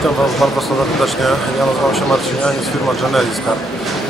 serdecznie. Ja nazywam się Marcin Jan, jest firma Genesis Kart.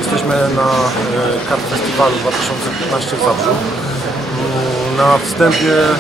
Jesteśmy na e, Kart Festiwalu 2015 w Zabrzu. Mm, Na wstępie e,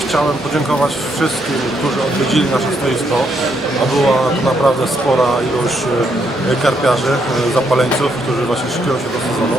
chciałem podziękować wszystkim, którzy odwiedzili nasze stoisko, a była to naprawdę spora ilość e, karpiarzy, zapaleńców, którzy właśnie szykują się do sezonu.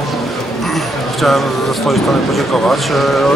Chciałem ze swojej strony podziękować.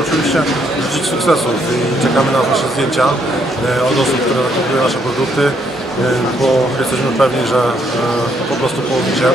Oczywiście życzyć sukcesów i czekamy na Wasze zdjęcia od osób, które nakupują nasze produkty, bo jesteśmy pewni, że e, po prostu połowicie.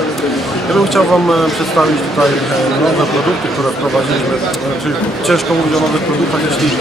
Ja bym chciał Wam e, przedstawić tutaj e, nowe produkty, które wprowadziliśmy. E, Czyli ciężko mówić o nowych produktach, jeśli e,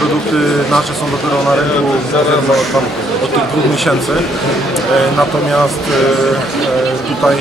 produkty nasze są dopiero na rynku tam, od tych dwóch miesięcy. E, Natomiast e, e, tutaj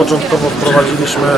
początkowo wprowadziliśmy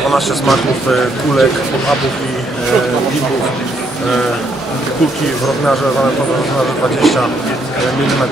12 smaków e, kulek, pop-upów i e, bibów. E, kulki w rozmiarze zanętowym w rozmiarze 20 mm.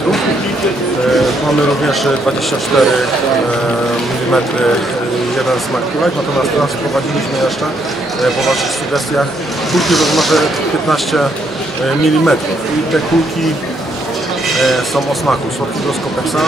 Mamy również 24 e, mm jeden smak kulek, natomiast teraz wprowadziliśmy jeszcze po Waszych sugestiach kulki w rozmiarze 15 mm i te kulki są o smaku słodkiego skopeksa, e,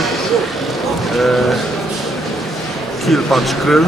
kill punch kryl,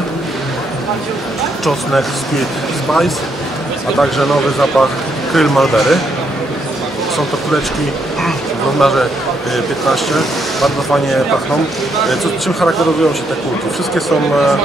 czosnek Squid Spice, a także nowy zapach Kryl Malbery. Są to kuleczki w rozmiarze y, 15, bardzo fajnie pachną. Y, Co, czym charakteryzują się te kulki? Wszystkie są e, e,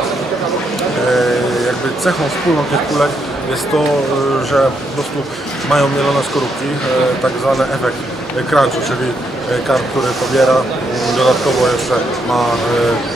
jakby cechą wspólną tych kulek jest to, e, że po prostu mają mielone skorupki, tak zwany efekt crunchu, czyli karp, który pobiera, m, dodatkowo jeszcze ma y,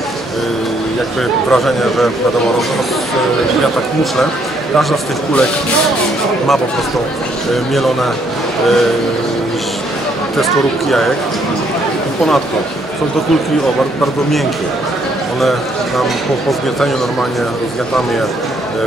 jakby wrażenie, że wiadomo, roz, rozwija tak muszle. Każda z tych kulek ma po prostu y, mielone y, te skorupki jajek. I ponadto są to kulki o, bardzo, miękkie. One nam po, po zgnieceniu normalnie rozgniatamy je y,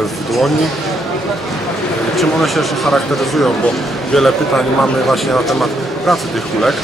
w dłoni. Y, Czym one się jeszcze charakteryzują, bo wiele pytań mamy właśnie na temat pracy tych kulek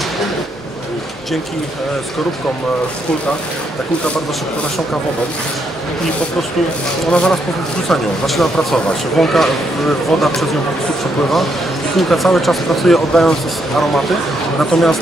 dzięki e, skorupkom e, w kulkach ta kulka bardzo szybko nasiąka wodą i po prostu ona zaraz po wrzuceniu zaczyna pracować. Woda przez nią po prostu przepływa i kulka cały czas pracuje oddając aromaty, natomiast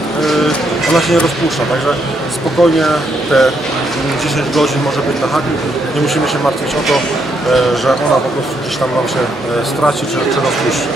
e, ona się nie rozpuszcza, także spokojnie te mm, 10 godzin może być na haku. Nie musimy się martwić o to, e, że ona po prostu gdzieś tam nam się e, straci czy, czy rozpuści.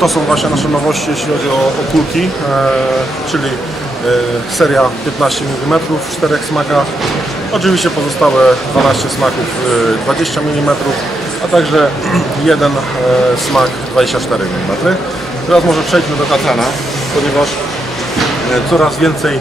To są właśnie nasze nowości, jeśli chodzi o, o kulki, e, czyli e, seria 15 mm w czterech smakach. Oczywiście pozostałe 12 smaków e, 20 mm, a także jeden e, smak 24 mm. Teraz może przejdźmy do Katrana, ponieważ e, coraz więcej e,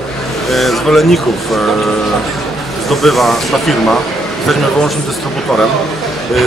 zwolenników e, zdobywa ta firma. Jesteśmy wyłącznym dystrybutorem.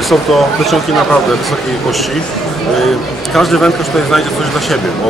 E, Są to plecionki naprawdę wysokiej jakości. E, Każdy wędkarz tutaj znajdzie coś dla siebie, bo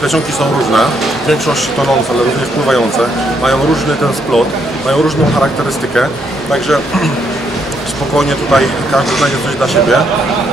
Plecionki są różne, w większości tonące, ale również pływające. Mają różny ten splot, mają różną charakterystykę, także spokojnie tutaj każdy znajdzie coś dla siebie.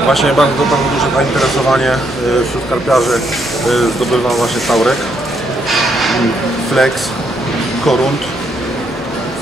Właśnie bardzo, bardzo duże zainteresowanie yy, wśród karpiarzy yy, zdobywa właśnie taurek, mm, flex, korunt,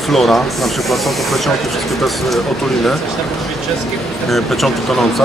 flora, na przykład są to plecionki wszystkie bez y, otuliny, y, plecionki tonące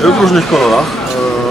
y, w różnych kolorach, y,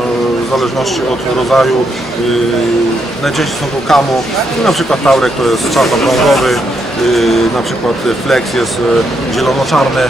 w zależności od rodzaju. y, Najczęściej są to kamo, na przykład taurek to jest czarno-brązowy, y, na przykład flex jest y, zielono-czarny.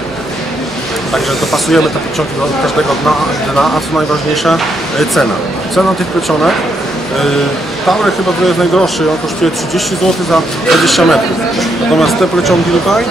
Także dopasujemy te plecionki do każdego dna, dna, a co najważniejsze y, cena. Cena tych plecionek y, Taurek chyba to jest najdroższy, on kosztuje 30 zł za 20 metrów. Natomiast te plecionki tutaj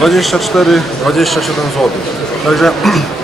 24-27 zł. Także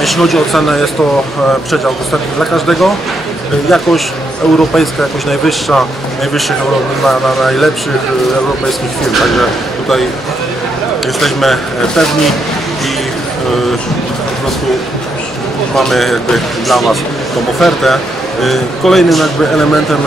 jeśli chodzi o cenę jest to e, przedział dostępny dla każdego. E, Jakość europejska, jakość najwyższa, najwyższych na, na najlepszych e, europejskich firm. Także tutaj jesteśmy pewni i po prostu mamy jakby dla Was tą ofertę. Kolejnym jakby elementem,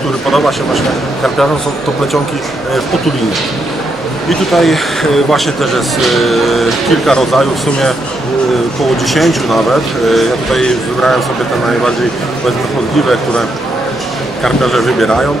który podoba się właśnie karpiarzom są to plecionki w potulinie. I tutaj e, właśnie też jest e, kilka rodzajów, w sumie e, około 10 nawet. Ja tutaj wybrałem sobie te najbardziej powiedzmy które karpiarze wybierają.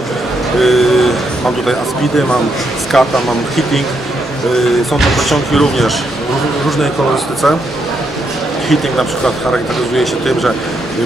Mam tutaj aspidy, mam skata, mam hitting. Są to plecionki również w różnej kolorystyce. Hitting na przykład charakteryzuje się tym, że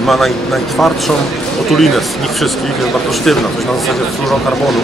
ma naj, najtwardszą otulinę z nich wszystkich, jest bardzo sztywna, coś na zasadzie fluorokarbonu.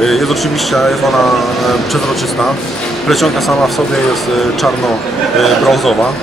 Y, Jest oczywiście, jest ona e, przezroczysta. Plecionka sama w sobie jest e, czarno-brązowa. Y,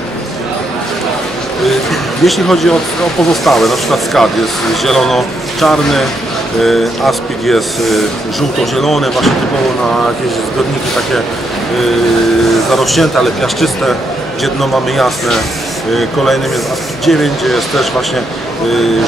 Jeśli chodzi o, pozostałe, na przykład skad jest zielono-czarny, aspid jest żółto-zielony, właśnie typowo na jakieś zgodniki takie zarośnięte, ale piaszczyste, gdzie dno mamy jasne. Kolejnym jest aspid 9, gdzie jest też właśnie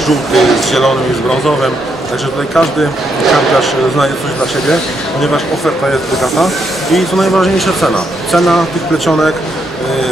żółty z zielonym i z brązowym. Także tutaj każdy karpiarz znajdzie coś dla siebie, ponieważ oferta jest bogata i co najważniejsze cena. Cena tych plecionek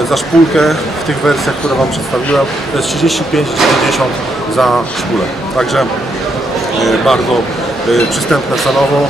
y, za szpulkę w tych wersjach, które Wam przedstawiłem, to jest 35,90 za szpulę. Także y, bardzo y, przystępne cenowo.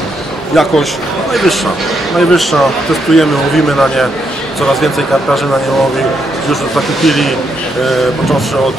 Jakość najwyższa, najwyższa. Testujemy, łowimy na nie. Coraz więcej karpiarzy na nie łowi. Już zakupili, począwszy od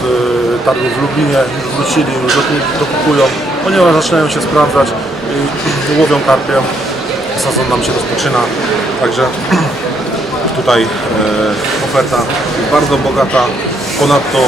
targów w Lublinie, już wrócili, już doku- dokupują, ponieważ zaczynają się sprawdzać i łowią karpie. Sezon nam się rozpoczyna, także tutaj e, oferta bardzo bogata. Ponadto e, e,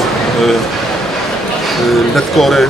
ledkory,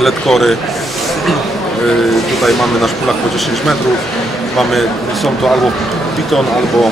ledkory. Tutaj mamy na szpulach po 10 metrów. Mamy, są to albo piton, albo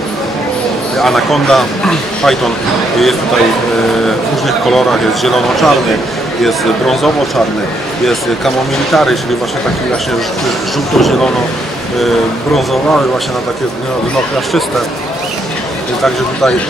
anakonda. Python jest tutaj w różnych kolorach, jest zielono-czarny, jest brązowo-czarny, jest kamomilitary, czyli właśnie taki właśnie ż- żółto-zielono e, brązowały właśnie na takie dno, piaszczyste. I Także tutaj y,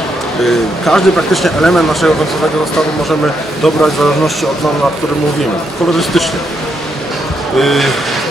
każdy praktycznie element naszego końcowego zestawu możemy dobrać w zależności od zonu, na którym mówimy, kolorystycznie. Y,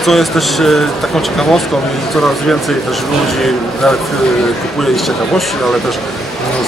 Co jest też y, taką ciekawostką i coraz więcej też ludzi nawet y, kupuje ich z ciekawości, ale też y,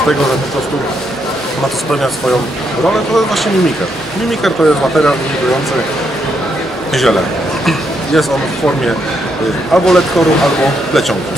z tego, że po prostu ma to spełniać swoją rolę, to jest właśnie mimiker. Mimiker to jest materiał imitujący ziele. Jest on w formie y, albo ledkoru, albo plecionki.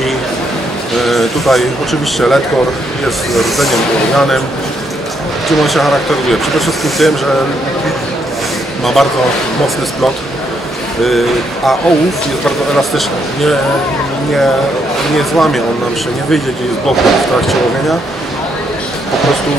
I e, tutaj oczywiście ledkor jest rdzeniem ołowianym. Czym on się charakteryzuje? Przede wszystkim tym, że ma bardzo mocny splot, y, a ołów jest bardzo elastyczny. Nie, nie, nie złamie on nam się, nie wyjdzie gdzieś z boku w trakcie łowienia. Po prostu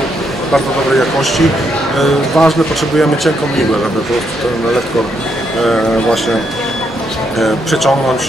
bardzo dobrej jakości. Y, Ważne, potrzebujemy cienką igłę, żeby po prostu ten ledkor e, właśnie e, przeciągnąć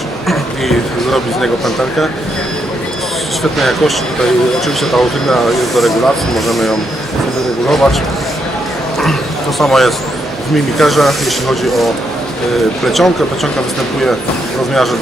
i zrobić z niego pętelkę. Świetnej jakości. Tutaj oczywiście ta otyna jest do regulacji, możemy ją sobie regulować. To samo jest w mimikerze, jeśli chodzi o plecionkę. Plecionka występuje w rozmiarze 25-35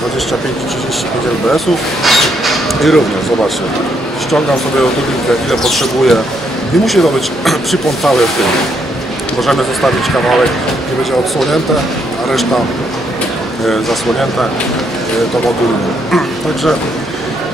lbs-ów. I również, zobaczcie, ściągam sobie odrobinkę, ile potrzebuję. Nie musi to być przypon w tym. Możemy zostawić kawałek, nie będzie odsłonięte, a reszta e, zasłonięte e, tą odurnią. Także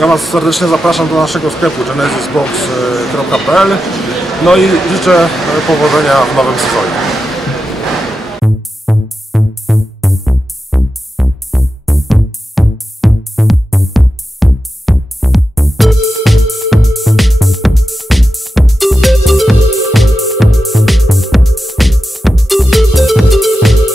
ja Was serdecznie zapraszam do naszego sklepu genesisbox.pl No i życzę e, powodzenia w nowym sezonie.